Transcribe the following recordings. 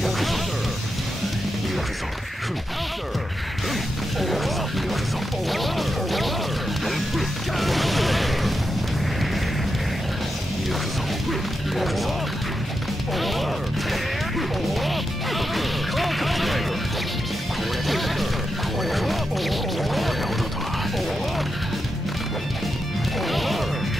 くぞ。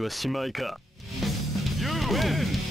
はしまいか You win.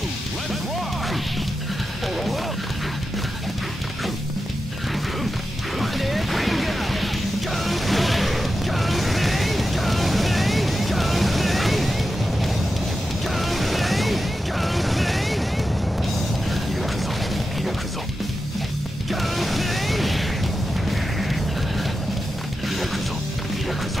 ぞ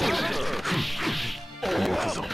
行くぞ。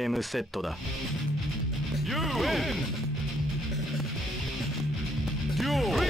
ゲームセットだ You win. You win!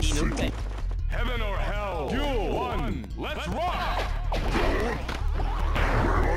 Heaven or hell. Duel one. Let's rock.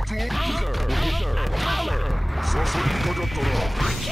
Counter. Counter. Counter. さすがにかかったな。負け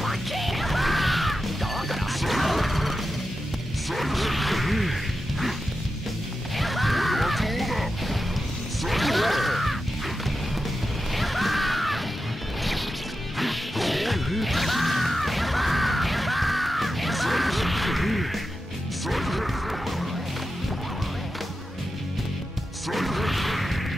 負けだから。さあ。さあ。これはどうだ。さあ。Oh,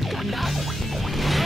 Good God, no!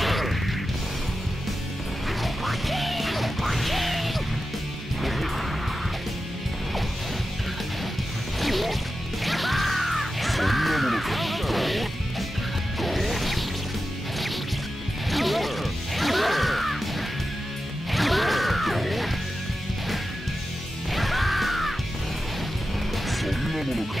そんなものか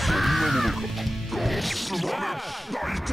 そんなものかで大統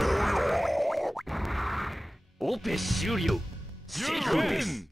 領オペ終了成功です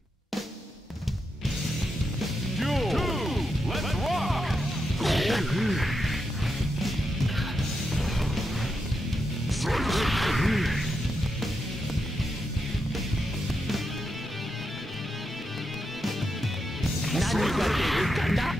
何が出るかな？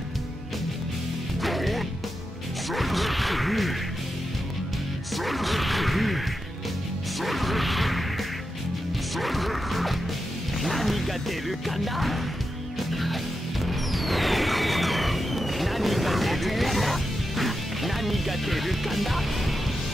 出るかなは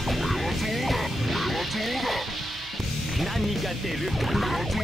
うだはうだ何が出るかな？はうだ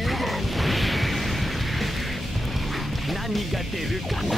何が出るかな？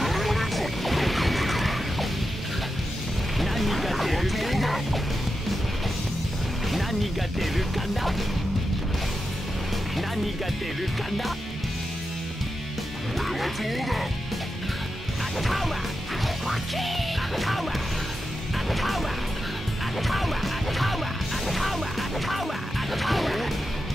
何が出るかな？何が出るかな？何が出るかな俺はうだ頭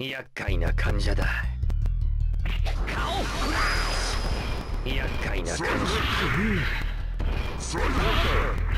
厄介な患者だ。顔フラッシュ厄介な患者。Destroy water!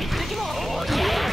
一滴も